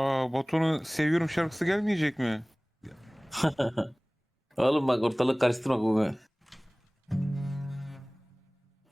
Aa Batu'nun seviyorum şarkısı gelmeyecek mi? Oğlum bak ortalık karıştırma bu.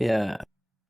Ya.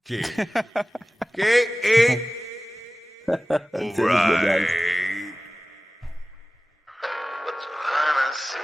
K. K. E. Alright. Batuhana si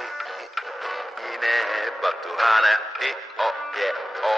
yine Batuhana i o ye o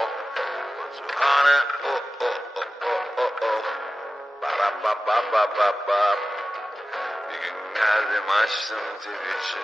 Batuhana o o o o o o Ba ba ba ba ba ba Bir gün geldim açtım Twitch'i.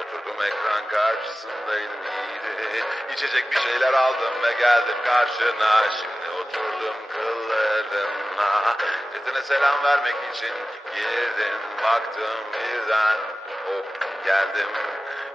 Oturdum ekran karşısındaydım iyiydi İçecek bir şeyler aldım ve geldim karşına. Şimdi oturdum kıllarına. Chatine selam vermek için girdim. Baktım birden hop geldim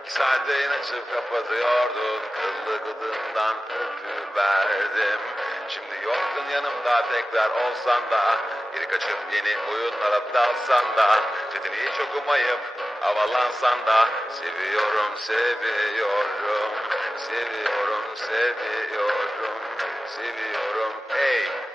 İki yayın açıp kapatıyordun Kıllı gıdından öpüverdim Şimdi yoktun yanımda tekrar olsan da Geri kaçıp yeni oyunlara dalsan da Chatini hiç okumayıp havalansan da Seviyorum, seviyorum Seviyorum, seviyorum Seviyorum, ey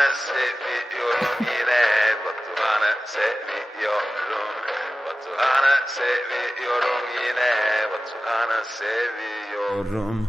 Batuhan'ı seviyorum yine Batuhan'ı seviyorum. Batuhan'ı seviyorum yine Batuhan'ı seviyorum.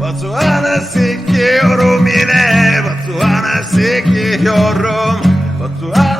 Batuhan'ı seviyorum yine Batuhan'ı seviyorum. Batuhan'ı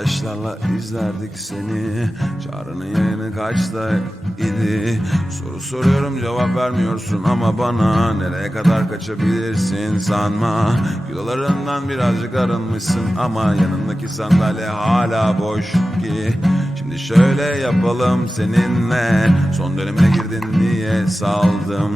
Arkadaşlarla izlerdik seni. Çağrı'nın yayını kaçta idi? Soru soruyorum cevap vermiyorsun ama bana Nereye kadar kaçabilirsin sanma. Kilolarından birazcık arınmışsın ama Yanındaki sandalye hala boş ki. Şimdi şöyle yapalım seninle. Son dönemine girdin diye saldım.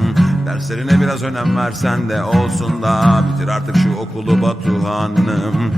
Derslerine biraz önem versen de olsun da. Bitir artık şu okulu Batuhan'ım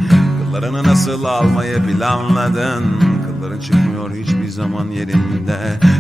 Kıllarını nasıl almayı planladın? Kılların çıkmıyor hiçbir zaman yerinde.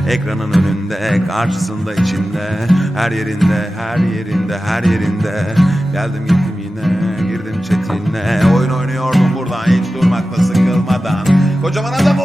Ekranın önünde, karşısında, içinde. Her yerinde, her yerinde, her yerinde. Geldim gittim yine, girdim chatine Oyun oynuyordum buradan hiç durmakla sıkılmadan. Kocaman adam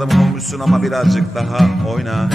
Kocaman adam olmuşsun ama birazcık daha oyna.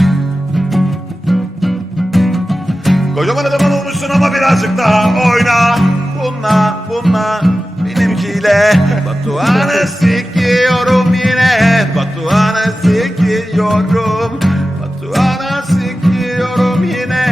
Kocaman adam olmuşsun ama birazcık daha oyna. Bununla bununla benimkiyle. Batuhan'ı sikiyorum yine. Batuhan'ı sikiyorum. Batuhan'ı sikiyorum yine.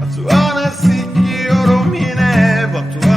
Batuhan'ı sikiyorum yine. Batuhan'ı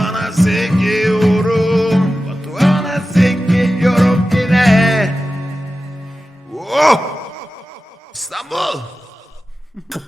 İstanbul!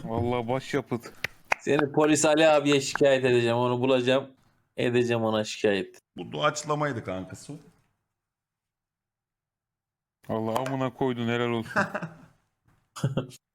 Vallahi başyapıt. Seni polis Ali abiye şikayet edeceğim. Onu bulacağım. Edeceğim ona şikayet. Bu doğaçlamaydı kankası. Vallahi amına koydun helal olsun.